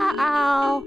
Uh-oh.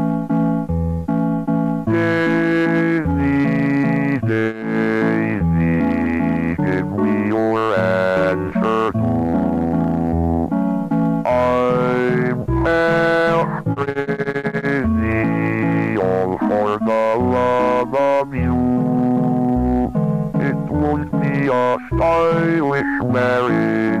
stylish marriage.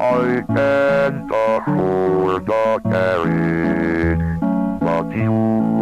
I can't afford a carriage. But you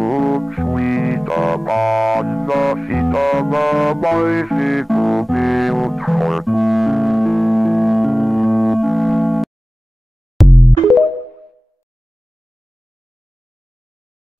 look sweet upon the seat of a bicycle built for two.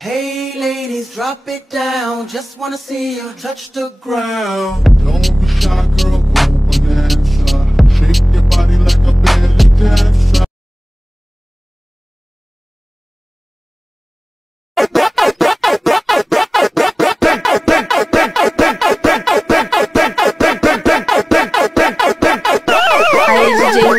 Hey ladies, drop it down. Just wanna see you touch the ground. Don't be shy, girl,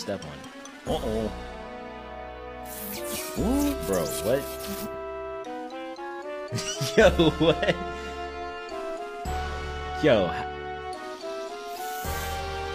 step on it. Uh-oh. Ooh, bro, what? Yo, what? Yo.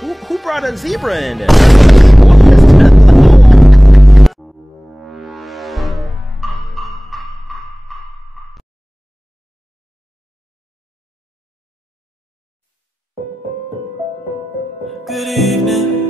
Who, who brought a zebra in there? What that? Good evening.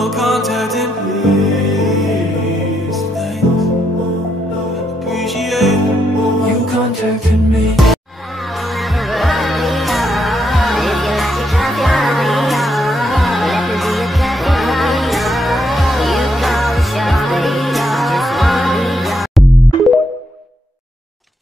No more contacting, please. Thanks. Appreciate you contacting me.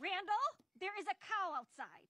Randall, there is a cow outside.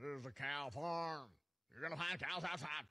This is a cow farm. You're gonna find cows outside.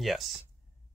Yes.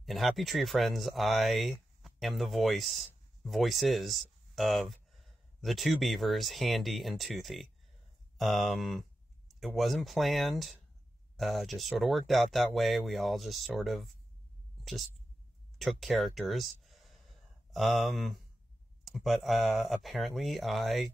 In Happy Tree Friends, I am the voice, voices of the two beavers, Handy and Toothy. Um, it wasn't planned, uh, just sort of worked out that way. We all just sort of just took characters. Um, but uh, apparently, I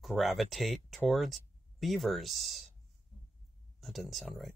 gravitate towards beavers. That didn't sound right.